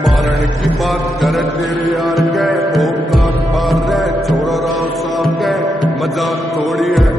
मारण की बात कर तेरे यार के, ओ काट मार रहे, छोड़ो रहा साहब के। मज़ाक थोड़ी है।